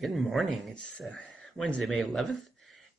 Good morning. It's uh, Wednesday, May 11th,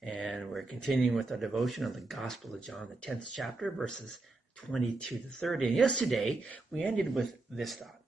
and we're continuing with our devotion on the Gospel of John, the 10th chapter, verses 22 to 30. And yesterday, we ended with this thought.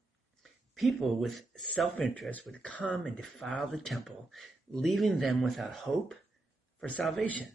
People with self-interest would come and defile the temple, leaving them without hope for salvation.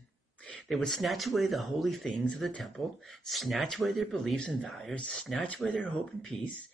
They would snatch away the holy things of the temple, snatch away their beliefs and values, snatch away their hope and peace,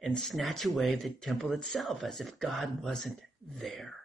and snatch away the temple itself as if God wasn't there.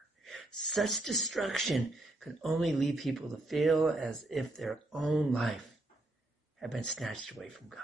Such destruction could only lead people to feel as if their own life had been snatched away from God.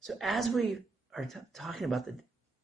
So as we are t- talking about the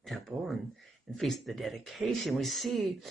temple and, and feast of the dedication, we see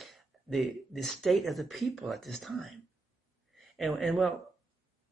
the, the state of the people at this time. And, and well,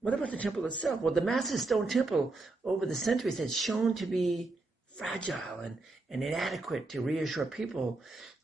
what about the temple itself? Well, the massive stone temple over the centuries had shown to be fragile and, and inadequate to reassure people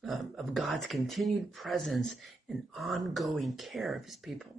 um, of God's continued presence and ongoing care of his people.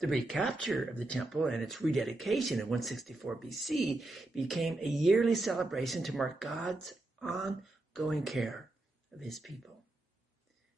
The recapture of the temple and its rededication in 164 BC became a yearly celebration to mark God's ongoing care of his people.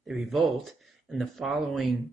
The revolt and the following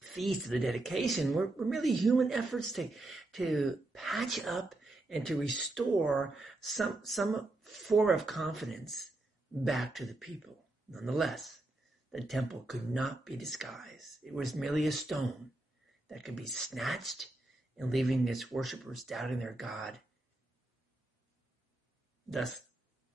feast of the dedication were, were merely human efforts to, to patch up and to restore some, some form of confidence back to the people. Nonetheless, the temple could not be disguised. It was merely a stone that could be snatched and leaving its worshippers doubting their God. Thus,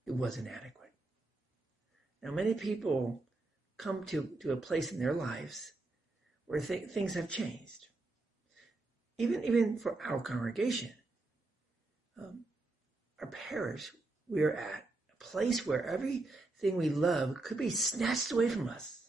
it was inadequate. Now, many people come to, to a place in their lives where th- things have changed. Even, even for our congregation, our parish, we're at a place where everything we love could be snatched away from us.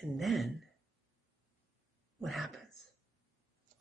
And then what happens?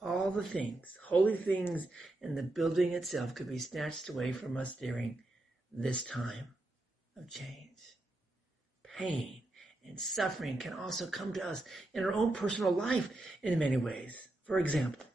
All the things, holy things, and the building itself could be snatched away from us during this time of change. Pain, and suffering can also come to us in our own personal life in many ways. For example,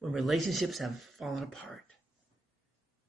when relationships have fallen apart,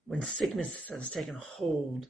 when sickness has taken hold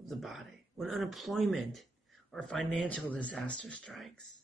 of the body, when unemployment or financial disaster strikes,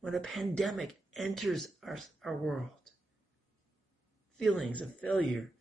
when a pandemic enters our, our world, feelings of failure,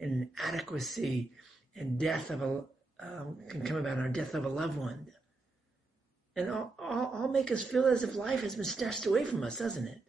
and inadequacy, and death of a um, can come about our death of a loved one, and all, all, all make us feel as if life has been snatched away from us, doesn't it?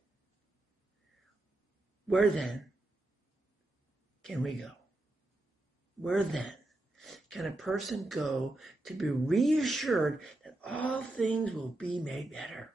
Where then can we go? Where then can a person go to be reassured that all things will be made better?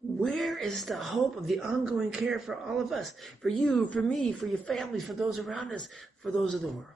Where is the hope of the ongoing care for all of us, for you, for me, for your families, for those around us, for those of the world?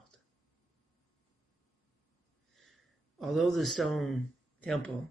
Although the stone temple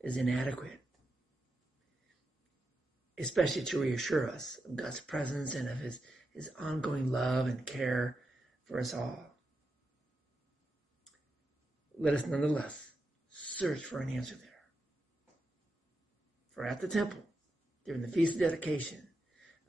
is inadequate, especially to reassure us of God's presence and of his, his ongoing love and care for us all. Let us nonetheless search for an answer there. For at the temple, during the Feast of Dedication,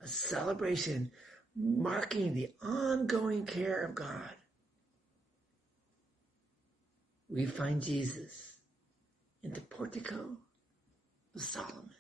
a celebration marking the ongoing care of God, we find Jesus in the portico of Solomon.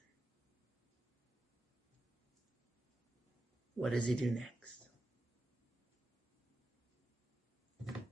What does he do next?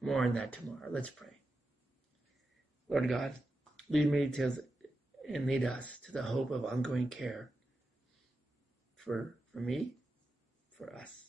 More on that tomorrow. Let's pray. Lord God, lead me to and lead us to the hope of ongoing care for, for me, for us.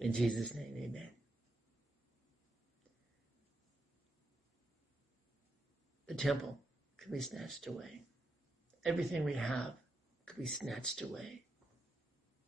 In Jesus' name, amen. The temple could be snatched away. Everything we have could be snatched away.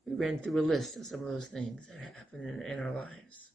We ran through a list of some of those things that happen in, in our lives.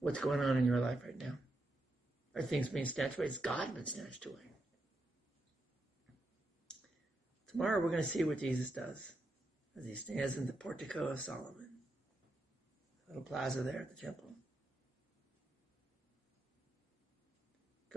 What's going on in your life right now? Are things being snatched away? Is God been snatched away? Tomorrow we're going to see what Jesus does as he stands in the portico of Solomon, little plaza there at the temple.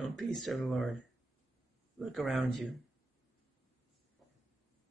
Peace, serve the Lord. Look around you.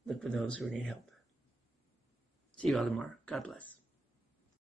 Look for those who need help. See you all tomorrow. God bless.